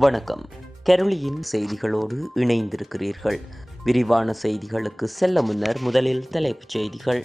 வணக்கம். கெரளியின் செய்திகளோடு இணைந்திருக்கிறீர்கள். விரிவான செய்திகளுக்கு செல்ல முன்னர் முதலில் தலைப்புச் செய்திகள்.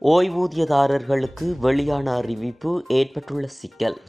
ஓய்வூதியதாரர்களுக்கு வெளியான அறிவிப்பு ஏற்பட்டுள்ள சிக்கல்.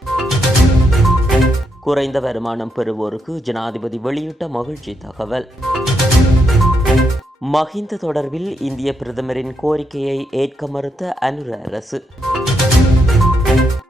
குறைந்த வருமானம் பெறுவோருக்கு ஜனாதிபதி வெளியிட்ட மகிழ்ச்சி தகவல். மஹிந்த தொடர்பில் இந்திய பிரதமரின் கோரிக்கையை ஏற்க மறுத்த அனுர அரசு.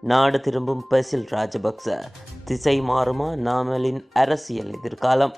நாடு திரும்பும் பெசில் ராஜபக்ச. திசை மாறுமா? நாமலின் அரசியல் எதிர்காலம்.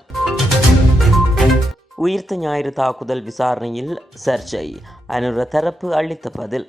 உயிர்த்த ஞாயிறு தாக்குதல் விசாரணையில் சர்ச்சை. அனுர தரப்பு அளித்த பதில்.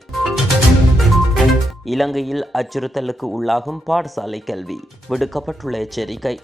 இலங்கையில் அச்சுறுத்தலுக்கு உள்ளாகும் பாடசாலை கல்வி. விடுக்கப்பட்டுள்ள எச்சரிக்கை.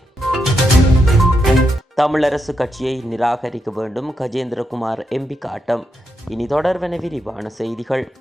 தமிழரசு கட்சியை நிராகரிக்க வேண்டும். கஜேந்திரகுமார் எம்பி காட்டம். இனி தொடர்வென விரிவான செய்திகள்.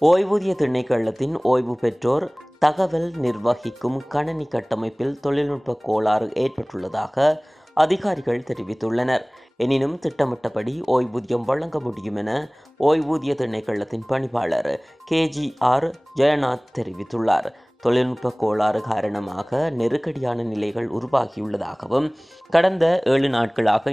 ஓய்வூதிய திணைக்களத்தின் ஓய்வு பெற்றோர் தகவல் நிர்வகிக்கும் கணனி கட்டமைப்பில் தொழில்நுட்ப கோளாறு ஏற்பட்டுள்ளதாக அதிகாரிகள் தெரிவித்துள்ளனர். எனினும் திட்டமிட்டபடி ஓய்வூதியம் வழங்க முடியும் என ஓய்வூதிய திணைக்களத்தின் பணிப்பாளர் கேஜிஆர் ஜெயநாத் தெரிவித்துள்ளார். தொழில்நுட்ப கோளாறு காரணமாக நெருக்கடியான நிலைகள் உருவாகியுள்ளதாகவும் கடந்த ஏழு நாட்களாக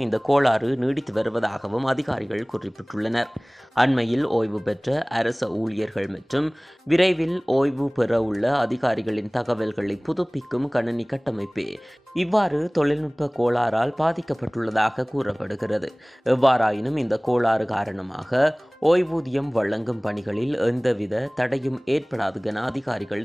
இந்த கோளாறு நீடித்து வருவதாகவும் அதிகாரிகள் குறிப்பிட்டுள்ளனர். அண்மையில் ஓய்வு பெற்ற அரச ஊழியர்கள் மற்றும் விரைவில் ஓய்வு பெற உள்ள அதிகாரிகளின் தகவல்களை புதுப்பிக்கும் கணினி கட்டமைப்பே இவ்வாறு தொழில்நுட்ப கோளாறால் பாதிக்கப்பட்டுள்ளதாக கூறப்படுகிறது. எவ்வாறாயினும் இந்த கோளாறு காரணமாக ஓய்வூதியம் வழங்கும் பணிகளில் எந்தவித தடையும் ஏற்படாது என அதிகாரிகள்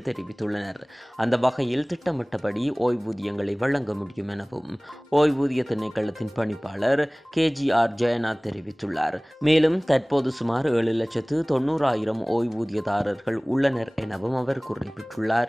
தெரிவித்துள்ளனர். அந்த வகையில் திட்டமிட்டபடி ஓய்வூதியங்களை வழங்க முடியும் எனவும் ஓய்வூதிய திணைக்களத்தின் பணிப்பாளர் கேஜிஆர் ஜெயநாத் தெரிவித்துள்ளார். மேலும் தற்போது சுமார் ஏழு லட்சத்து தொண்ணூறாயிரம் ஓய்வூதியதாரர்கள் உள்ளனர் எனவும் அவர் குறிப்பிட்டுள்ளார்.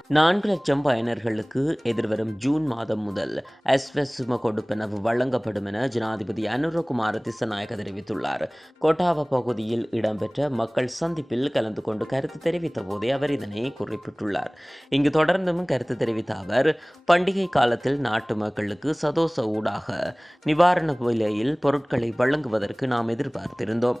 நான்கு லட்சம் பயனர்களுக்கு எதிர்வரும் ஜூன் மாதம் முதல் எஸ்வெசும கொடுப்பனவு வழங்கப்படும் என ஜனாதிபதி அனுரகுமார திசநாயக தெரிவித்துள்ளார். கொட்டாவ பகுதியில் இடம்பெற்ற மக்கள் சந்திப்பில் கலந்து கொண்டு கருத்து தெரிவித்த போதே அவர் இதனை குறிப்பிட்டுள்ளார். இங்கு தொடர்ந்தும் கருத்து தெரிவித்த அவர் பண்டிகை காலத்தில் நாட்டு மக்களுக்கு சதோச ஊடாக நிவாரண விலையில் பொருட்களை வழங்குவதற்கு நாம் எதிர்பார்த்திருந்தோம்.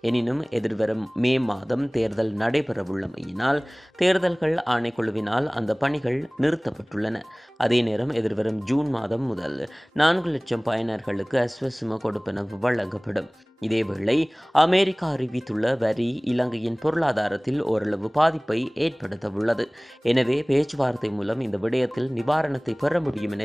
எனினும் எதிர்வரும் மே மாதம் தேர்தல் நடைபெறவுள்ளமையினால் தேர்தல்கள் ஆணைக்குழுவினால் அந்த பணிகள் நிறுத்தப்பட்டுள்ளன. அதே நேரம் எதிர்வரும் ஜூன் மாதம் முதல் நான்கு லட்சம் பயனர்களுக்கு அஸ்வசும கொடுப்பனவு வழங்கப்படும். இதேவேளை அமெரிக்கா அறிவித்துள்ள வரி இலங்கையின் பொருளாதாரத்தில் ஓரளவு பாதிப்பை ஏற்படுத்த உள்ளது எனவே பேச்சுவார்த்தை மூலம் இந்த விடயத்தில் நிவாரணத்தை பெற முடியும் என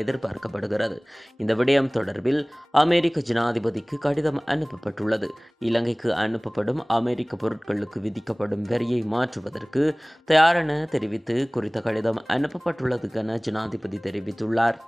எதிர்பார்க்கப்படுகிறது. இந்த விடயம் தொடர்பில் அமெரிக்க ஜனாதிபதிக்கு கடிதம் அனுப்பப்பட்டுள்ளது. இலங்கைக்கு அனுப்பப்படும் அமெரிக்க பொருட்களுக்கு விதிக்கப்படும் வரியை மாற்றுவதற்கு தயாரென தெரிவித்து குறித்த கடிதம் அனுப்பப்பட்டுள்ளது என ஜனாதிபதி தெரிவித்துள்ளார்.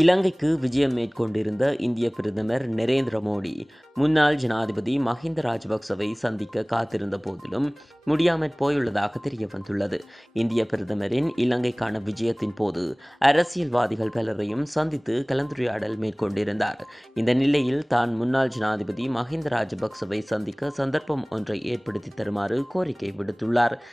இலங்கைக்கு விஜயம் மேற்கொண்டிருந்த இந்திய பிரதமர் நரேந்திர மோடி முன்னாள் ஜனாதிபதி மஹிந்த ராஜபக்சவை சந்திக்க காத்திருந்த போதிலும் முடியாமற் போயுள்ளதாக தெரிய வந்துள்ளது. இந்திய பிரதமரின் இலங்கைக்கான விஜயத்தின் போது அரசியல்வாதிகள் பலரையும் சந்தித்து கலந்துரையாடல் மேற்கொண்டிருந்தார். இந்த நிலையில் தான் முன்னாள் ஜனாதிபதி மஹிந்த ராஜபக்சவை சந்திக்க சந்தர்ப்பம் ஒன்றை ஏற்படுத்தி தருமாறு கோரிக்கை விடுத்துள்ளார்.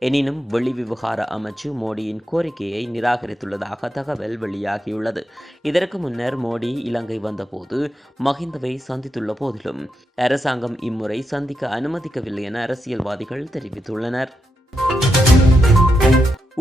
எனினும் வெளிவிவகார அமைச்சு மோடியின் கோரிக்கையை நிராகரித்துள்ளதாக தகவல் வெளியாகியுள்ளது. இதற்கு முன்னர் மோடி இலங்கை வந்தபோது மஹிந்தவை சந்தித்துள்ள போதிலும் அரசாங்கம் இம்முறை சந்திக்க அனுமதிக்கவில்லை என அரசியல்வாதிகள் தெரிவித்துள்ளனர்.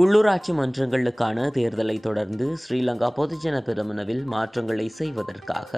உள்ளூராட்சி மன்றங்களுக்கான தேர்தலை தொடர்ந்து ஸ்ரீலங்கா பொதுஜன பெருமனவில் மாற்றங்களை செய்வதற்காக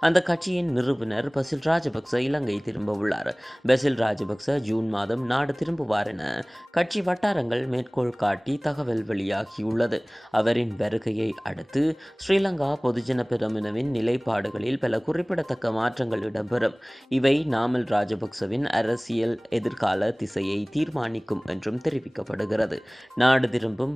அந்த கட்சியின் நிறுவனர் பசில் ராஜபக்ச இலங்கை திரும்ப உள்ளார். பசில் ராஜபக்ச ஜூன் மாதம் நாடு திரும்புவார் என கட்சி வட்டாரங்கள் மேற்கோள் காட்டி தகவல் வெளியாகியுள்ளது. அவரின் வருகையை அடுத்து ஸ்ரீலங்கா பொதுஜன பெருமனவின் நிலைப்பாடுகளில் பல குறிப்பிடத்தக்க மாற்றங்கள் இடம்பெறும். இவை நாமல் ராஜபக்சவின் அரசியல் எதிர்கால திசையை தீர்மானிக்கும் என்றும் தெரிவிக்கப்படுகிறது. நாடு திரும்பும்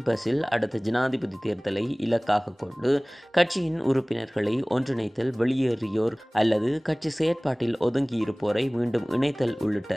பஸ்ஸில் அடுத்த ஜனாதிபதி தேர்தலை இலக்காக கொண்டு கட்சியின் உறுப்பினர்களை ஒன்றிணைத்தல் வெளியேறியோர் அல்லது கட்சி செயற்பாட்டில் ஒதுங்கியிருப்போரை மீண்டும் இணைத்தல் உள்ளிட்ட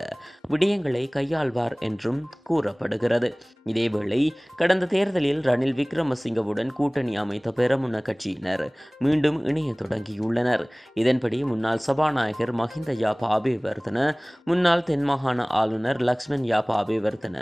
விடயங்களை கையாள்வார் என்றும் கூறப்படுகிறது. இதேவேளை கடந்த தேர்தலில் ரணில் விக்ரமசிங்கவுடன் கூட்டணி அமைத்த பெரமுன கட்சியினர் மீண்டும் இணைய தொடங்கியுள்ளனர். இதன்படி முன்னாள் சபாநாயகர் மஹிந்த யாபா அபிவர்தன முன்னாள் தென்மாகாண ஆளுநர் லக்ஷ்மண் யாபா அபிவர்தன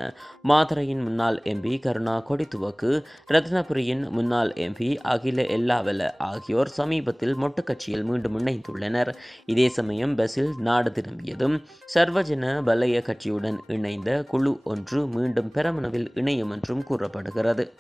மாத்தரையின் முன்னாள் எம்பி கருணா கொடித்துவக்கு ரத்னபுரியின் முன்னாள் எம்பி அகில எல்லாவல ஆகியோர் சமீபத்தில் மொட்டு கட்சியில் மீண்டும் இணைந்துள்ளனர். இதே சமயம் பஸ்ஸில் நாடு திரும்பியதும் சர்வஜன பலய கட்சியுடன் இணைந்த குழு ஒன்று மீண்டும் பெரமனவில் இணையும் என்றும் கூறப்படுகிறது.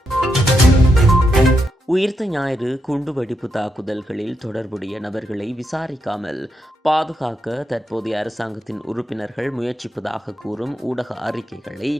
உயிர்த்த ஞாயிறு குண்டுவெடிப்பு தாக்குதல்களில் தொடர்புடைய நபர்களை விசாரிக்காமல் பாதுகாக்க தற்போதைய அரசாங்கத்தின் உறுப்பினர்கள் முயற்சிப்பதாக கூறும் ஊடக அறிக்கைகளை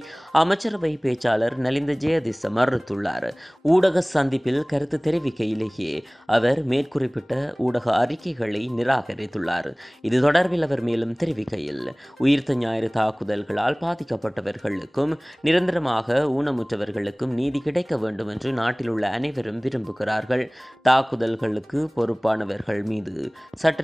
அமைச்சரவை பேச்சாளர் நலிந்த ஜெயதிச மறுத்துள்ளார். ஊடக சந்திப்பில் கருத்து தெரிவிக்கையிலேயே அவர் மேற்குறிப்பிட்ட ஊடக அறிக்கைகளை நிராகரித்துள்ளார். இது தொடர்பில் அவர் மேலும் தெரிவிக்கையில் உயிர்த்த ஞாயிறு தாக்குதல்களால் பாதிக்கப்பட்டவர்களுக்கும் நிரந்தரமாக ஊனமுற்றவர்களுக்கும் நீதி கிடைக்க வேண்டும் என்று நாட்டில் உள்ள அனைவரும் விரும்புகிறார்கள் தாக்குதல்களுக்கு பொறுப்பானவர்கள் மீது சட்ட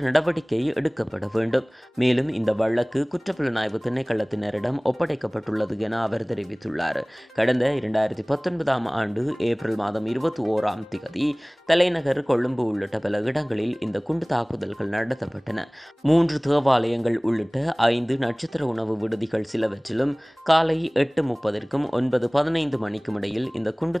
நடவடிக்கை எடுக்கப்பட வேண்டும். மேலும் இந்த வழக்கு குற்றப்புலனாய்வு திணைக்களத்தினரிடம் ஒப்படைக்கப்பட்டுள்ளது என அவர் தெரிவித்துள்ளார். கடந்த இரண்டாயிரத்தி பத்தொன்பதாம் ஆண்டு ஏப்ரல் மாதம் இருபத்தி ஓராம் திகதி தலைநகர் கொழும்பு உள்ளிட்ட பல இடங்களில் இந்த குண்டு தாக்குதல்கள் நடத்தப்பட்டன. மூன்று தேவாலயங்கள் உள்ளிட்ட ஐந்து நட்சத்திர உணவு விடுதிகள் சிலவற்றிலும் காலை எட்டு முப்பதற்கும் ஒன்பது பதினைந்து மணிக்கும் இடையில் இந்த குண்டு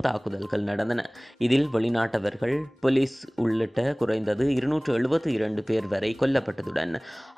தாக்குதல்கள் நடந்தன. இதில் வெளிநாட்டவர்கள் போலீஸ் உள்ளிட்ட குறைந்தது இருநூற்று எழுபத்தி இரண்டு பேர் வரை கொல்லப்பட்டதுடன்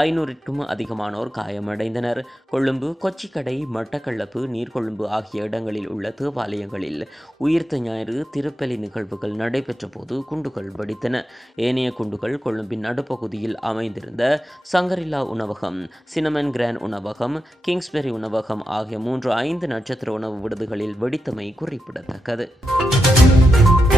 ஐநூறுக்கும் அதிகமானோர் காயமடைந்தனர். கொழும்பு கொச்சிக்கடை மட்டக்களப்பு நீர்கொழும்பு ஆகிய இடங்களில் உள்ள தேவாலயங்களில் உயிர்த்த ஞாயிறு திருப்பலி நிகழ்வுகள் நடைபெற்ற போது குண்டுகள் வெடித்தன. ஏனைய குண்டுகள் கொழும்பின் நடுப்பகுதியில் அமைந்திருந்த சங்கரில்லா உணவகம் சினமன் கிராண்ட் உணவகம் கிங்ஸ்பெரி உணவகம் ஆகிய மூன்று ஐந்து நட்சத்திர உணவு விடுதிகளில் வெடித்தமை குறிப்பிடத்தக்கது.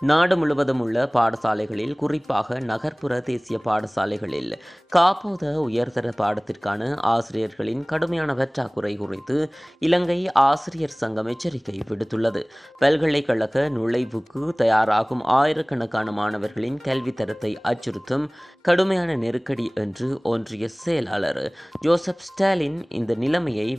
நாடு முழுவதும் உள்ள பாடசாலைகளில் குறிப்பாக நகர்ப்புற தேசிய பாடசாலைகளில். காப்போத உயர்தர பாடத்திற்கான ஆசிரியர்களின் கடுமையான பற்றாக்குறை குறித்து இலங்கை ஆசிரியர் சங்கம் எச்சரிக்கை விடுத்துள்ளது. பல்கலைக்கழக நுழைவுக்கு தயாராகும் ஆயிரக்கணக்கான மாணவர்களின் கல்வித்தரத்தை அச்சுறுத்தும் கடுமையான நெருக்கடி என்று ஒன்றிய செயலாளர் ஜோசப் ஸ்டாலின் இந்த நிலைமையை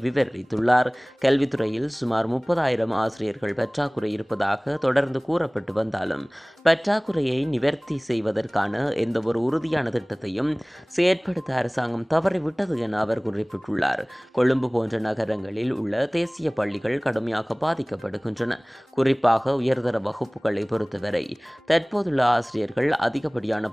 விவரித்துள்ளார். கல்வித்துறையில் சுமார் முப்பதாயிரம் ஆசிரியர்கள் பற்றாக்குறை இருப்பதாக தொடர்ந்து கூறப்பட்டு இருந்தாலும் பற்றாக்குறையை நிவர்த்தி செய்வதற்கான எந்த ஒரு உறுதியான திட்டத்தையும் செயற்படுத்த அரசாங்கம் தவறிவிட்டது என அவர் குறிப்பிட்டுள்ளார். கொழும்பு போன்ற நகரங்களில் உள்ள தேசிய பள்ளிகள் கடுமையாக பாதிக்கப்படுகின்றன. குறிப்பாக உயர்தர வகுப்புகளை பொறுத்தவரை தற்போதுள்ள ஆசிரியர்கள் அதிகப்படியான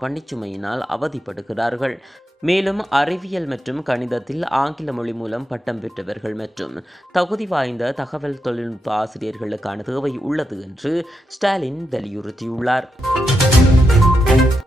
பணிச்சுமையினால் அவதிப்படுகிறார்கள். மேலும் அறிவியல் மற்றும் கணிதத்தில் ஆங்கில மொழி மூலம் பட்டம் பெற்றவர்கள் மற்றும் தகுதி வாய்ந்த தகவல் தொழில்நுட்ப ஆசிரியர்களுக்கான தேவை உள்ளது என்று ஸ்டாலின் வலியுறுத்தினார் Retibular.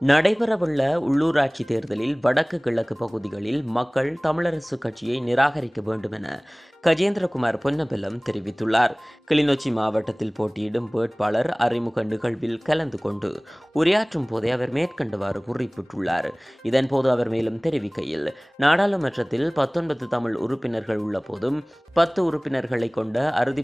நடைபெறவுள்ள உள்ளூராட்சி தேர்தலில் வடக்கு கிழக்கு பகுதிகளில் மக்கள் தமிழரசு கட்சியை நிராகரிக்க வேண்டும் என கஜேந்திரகுமார் பொன்னபெல்லம் தெரிவித்துள்ளார். கிளிநொச்சி மாவட்டத்தில் போட்டியிடும் வேட்பாளர் அறிமுக நிகழ்வில் கலந்து கொண்டு உரையாற்றும் போதே அவர் மேற்கண்டவாறு குறிப்பிட்டுள்ளார். இதன்போது அவர் மேலும் தெரிவிக்கையில் நாடாளுமன்றத்தில் பத்தொன்பது தமிழ் உறுப்பினர்கள் உள்ள போதும் பத்து உறுப்பினர்களை கொண்ட அறுதி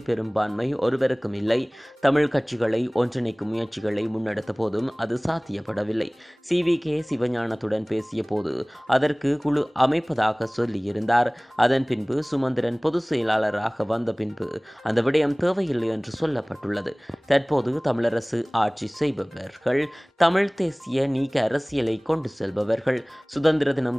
பெரும்பான்மை ஒருவருக்கும் இல்லை. தமிழ் கட்சிகளை ஒன்றிணைக்கும் முயற்சிகளை முன்னெடுத்த போதும் அது சாத்தியப்படவில்லை. சி. வி. கே. சிவஞானத்துடன் பேசிய போது அதற்கு குழு அமைப்பதாக சொல்லியிருந்தார். அதன் பின்பு சுமந்திரன் பொதுச் செயலாளராக வந்த பின்பு அந்த விடயம் தேவையில்லை என்று சொல்லப்பட்டுள்ளது. தற்போது தமிழரசு ஆட்சி செய்பவர்கள் தமிழ் தேசிய நீக்க அரசியலை கொண்டு செல்பவர்கள் சுதந்திர தினம்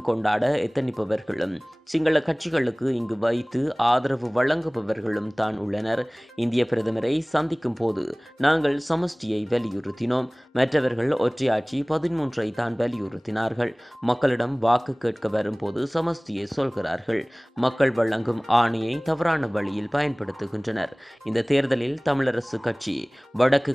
கொண்டாட எத்தனிப்பவர்களும் சிங்கள கட்சிகளுக்கு இங்கு வைத்து ஆதரவு வழங்குபவர்களும் தான் உள்ளனர். இந்திய பிரதமரை சந்திக்கும் போது நாங்கள் சமஷ்டியை வலியுறுத்தினோம். மற்றவர்கள் ஒற்றையாட்சி பதிமூன்றை தான் வலியுறுத்தினார்கள். மக்களிடம் வாக்கு கேட்க வரும்போது சமஸ்தியை சொல்கிறார்கள். மக்கள் வழங்கும் ஆணையை தவறான வழியில் பயன்படுத்துகின்றனர். இந்த தேர்தலில் தமிழரசு கட்சி வடக்கு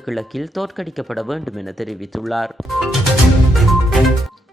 கிழக்கில் தோற்கடிக்கப்பட வேண்டும் என தெரிவித்துள்ளார்.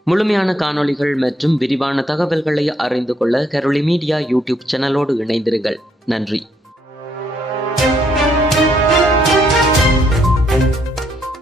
முழுமையான காணொளிகள் மற்றும் விரிவான தகவல்களை அறிந்து கொள்ள கரோலி மீடியா யூடியூப் சேனலோடு இணைந்திருங்கள். நன்றி.